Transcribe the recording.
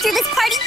after this party?